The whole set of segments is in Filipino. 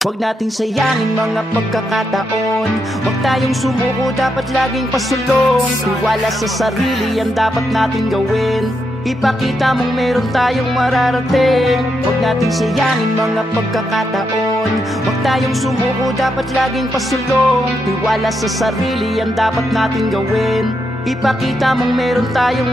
Huwag nating sayangin mga pagkakataon. Huwag tayong sumuko, dapat laging pasulong. Tiwala sa sarili, yan dapat natin gawin. Ipakita mong meron tayong mararating. Huwag nating sayangin mga pagkakataon. Huwag tayong sumuko, dapat laging pasulong. Tiwala sa sarili, yan dapat natin gawin. Ipakita mong meron tayong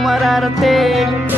mararating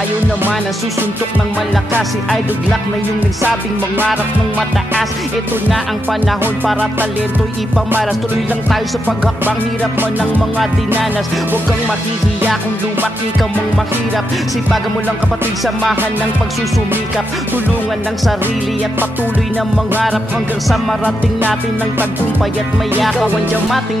tayo naman ang susuntok ng malakas. Si Idol Black na yung nagsabing mangarap ng mataas. Ito na ang panahon para talento ipamaras. Tuloy lang tayo sa paghakbang. Hirap man ng mga dinanas Huwag kang mahihiya kung lumaki ka mong mahirap. Sipagan mo lang kapatid samahan ng pagsusumikap. Tulungan ng sarili at patuloy na mangarap Hanggang sa marating natin ng tagumpay at mayakap Ikaw ang diamating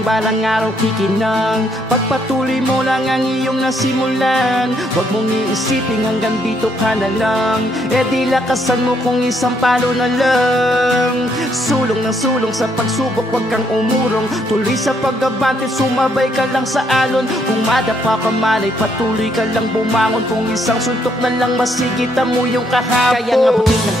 balang araw kikinang. Pagpatuloy mo lang ang iyong nasimulan. Huwag mong iisip isipin hanggang dito ka na lang. E di lakasan mo kung isang palo na lang. Sulong ng sulong sa pagsubok Huwag kang umurong. Tuloy sa pagabante Sumabay ka lang sa alon. Kung madapa ka malay Patuloy ka lang bumangon. Kung isang suntok na lang Masigitan mo yung kahapon. Kaya nabuti ng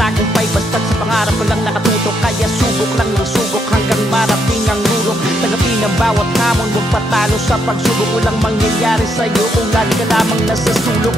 tagumpay Basta't sa pangarap ko lang nakatutok Kaya subok lang ng subok Hanggang marating ang lurok Tanggapin ang bawat hamon Huwag patalo sa pagsubok. Walang mangyayari sa'yo Kung lagi ka lamang nasa sulok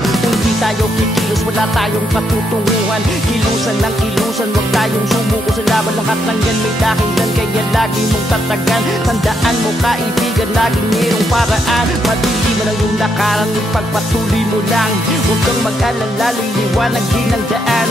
tayo kikilos, wala tayong patutunguhan Kilusan ng kilusan, wag tayong sumuko sa laban. Lahat ng yan may dahilan, kaya lagi mong tatagan. Tandaan mo kaibigan, laging mayroong paraan. Madidiman ang iyong lakaran, ipagpatuloy mo lang. Huwag kang mag-alala, liliwanag din ang daan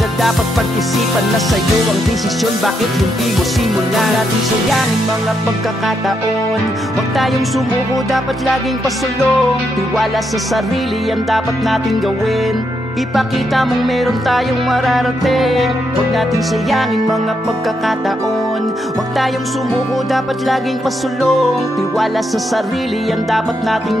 hindi na sa'yo ang desisyon, bakit hindi mo simulan? Natin sayangin mga pagkakataon. Huwag tayong sumuko, dapat laging pasulong. Tiwala sa sarili ang dapat natin gawin. Ipakita mong meron tayong mararating. Huwag nating sayangin mga pagkakataon. Huwag tayong sumuko, dapat laging pasulong. Tiwala sa sarili ang dapat natin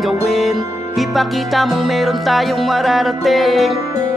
gawin. Ipakita mong meron tayong mararating